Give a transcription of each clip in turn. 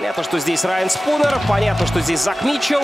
Понятно, что здесь Райан Спунер, понятно, что здесь Зак Митчелл,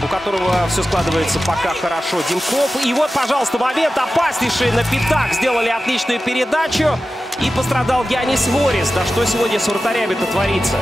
у которого все складывается пока хорошо. Димков. И вот, пожалуйста, момент опаснейший на пятак. Сделали отличную передачу. И пострадал Янис Ворис. Да что сегодня с вратарями-то творится?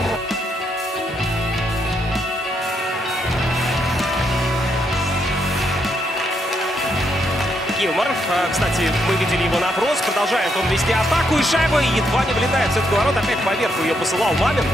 Гилмор. А, Кстати, мы видели его наброс. Продолжает он вести атаку. И шайба едва не влетает в сетку ворот. Опять поверху ее посылал Мамин.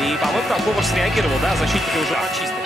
И, по-моему, там Коварь среагировал. Да, защитники уже почистили.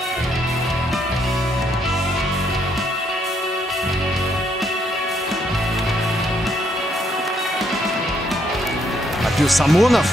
отбил Самонов.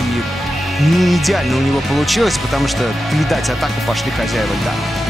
И не идеально у него получилось, потому что доедать атаку пошли хозяева льда.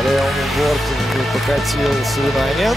По левому покатил Сулейманин.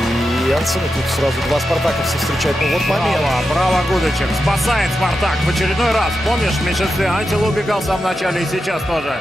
И Янсен. И тут сразу два спартаковца встречают. Ну вот момент. Браво, браво, Гудочек. Спасает Спартак в очередной раз. Помнишь, в меньшинстве Антил убегал в самом начале и сейчас тоже.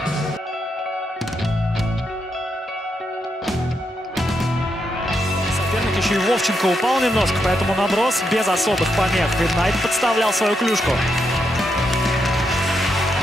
Соперник еще и Вовченко упал немножко, поэтому наброс без особых помех. Виднайт подставлял свою клюшку.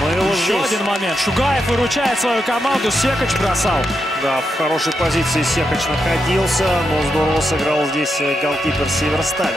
Ну Еще здесь. один момент. Шугаев выручает свою команду. Секач бросал. Да, в хорошей позиции Секач находился, но здорово сыграл здесь э, голкипер Северстали.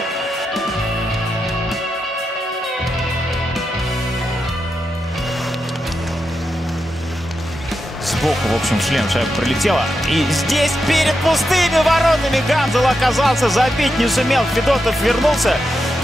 Сбоку, в общем, шлем шайба пролетела. И здесь перед пустыми воротами Ганзел оказался, забить не сумел. Федотов вернулся.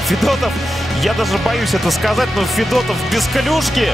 Федотов, я даже боюсь это сказать, но Федотов без клюшки.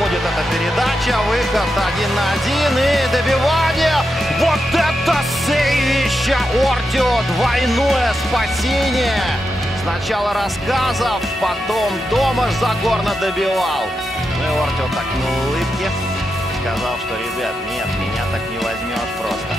Проходит эта передача. Выход один на один. И добивание. Вот это сейвище Ортио. Двойное спасение. Сначала рассказов, потом Домаш Загорно добивал. Ну и Ортио так на улыбке сказал, что, ребят, нет, меня так не возьмешь просто.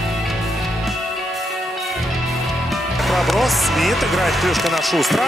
Проброс. Смит играет клюшка на Шустра.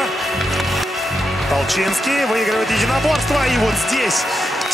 Толчинский выигрывает единоборство. И вот здесь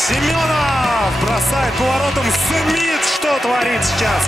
Семенов бросает поворотом. Смит что творит сейчас?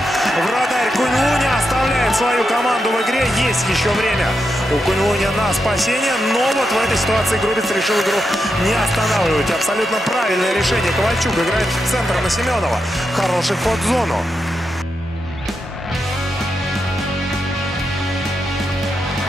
Вратарь Кунь-Луня оставляет свою команду в игре. Есть еще время у Кунь-Луня на спасение. Но вот в этой ситуации Грубец решил игру не останавливать. Абсолютно правильное решение. Ковальчук играет в центр на Семенова. Хороший ход в зону.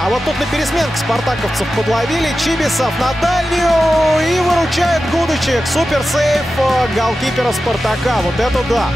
А вот тут на пересменке спартаковцев подловили. Чибисов на дальнюю. И выручает Гудочек. Супер сейф э, голкипера Спартака. Вот это да.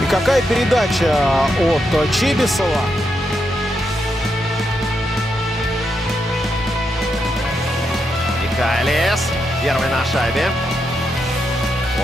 И какая передача от э, Чибисова. Михайлис. Первый на шайбе.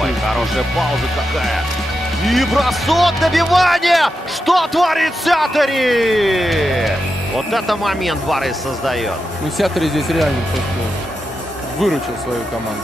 Ой, хорошая пауза какая. И бросок добивания! Что творит Сятори? Вот это момент Барыс создает. Ну, Сятори здесь реально просто выручил свою команду.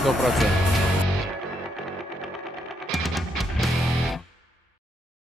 Сто процентов.